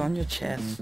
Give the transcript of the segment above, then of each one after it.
On your chest.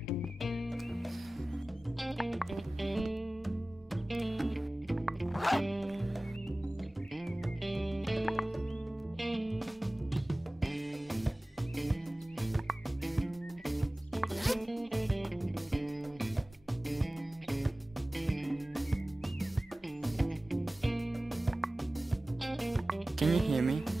Can you hear me?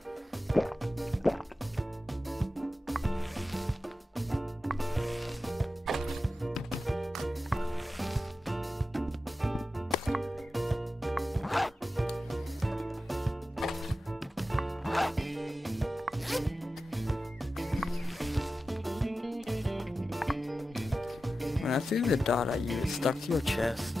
I threw the at you, it stuck to your chest.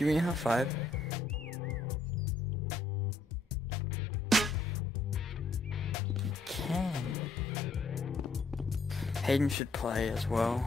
Me a high five. You can. Hayden should play as well.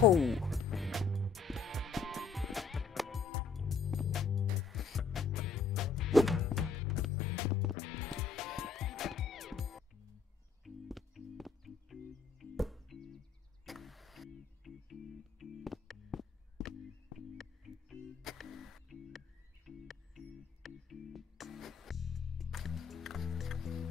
Oh.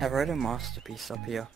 I've read a masterpiece up here.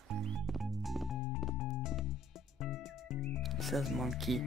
It says monkey.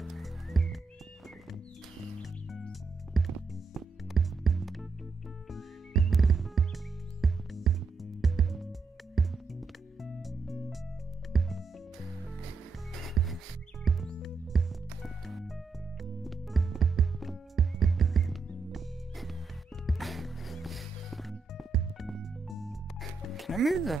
Can I move the...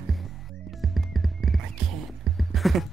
I can't.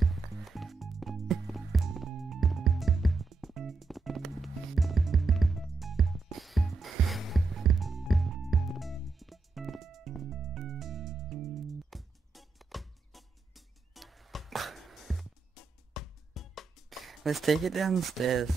Let's take it downstairs.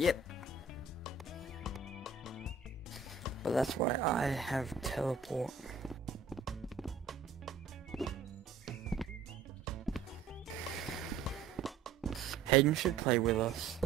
Yep. But that's why I have teleport. Hayden should play with us.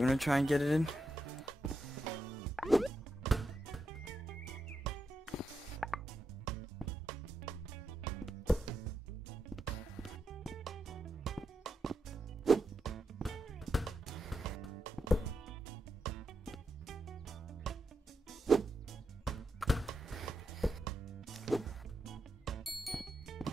You want to try and get it in?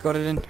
Got it in.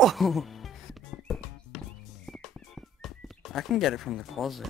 Oh! I can get it from the closet.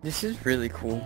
This is really cool.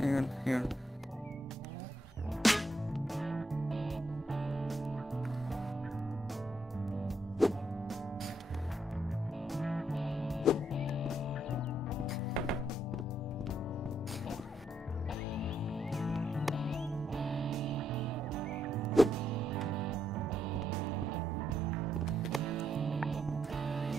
hang on, hang on.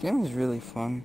Game is really fun.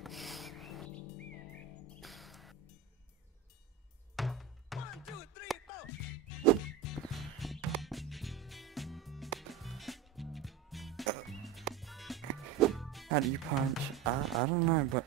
How do you punch? I, I don't know, but...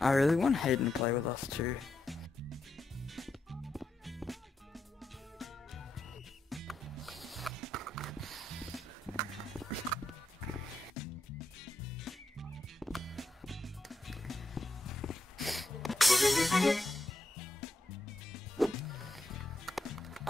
I really want Hayden to play with us too.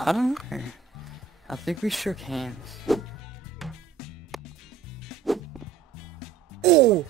I don't know. I think we shook hands. Oh!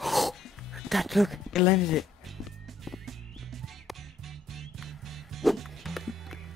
that, look, it landed it.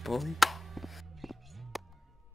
Bully.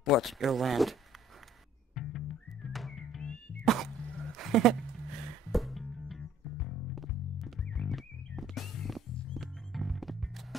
Watch, it'll land.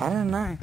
I don't know.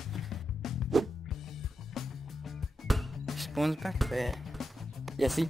Spawns back eh, there. Yeah, see?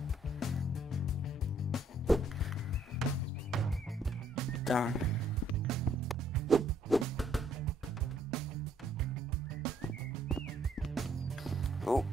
Oh.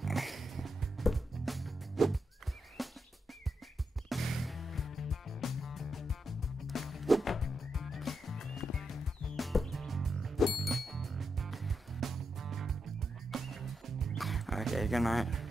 Okay, good night.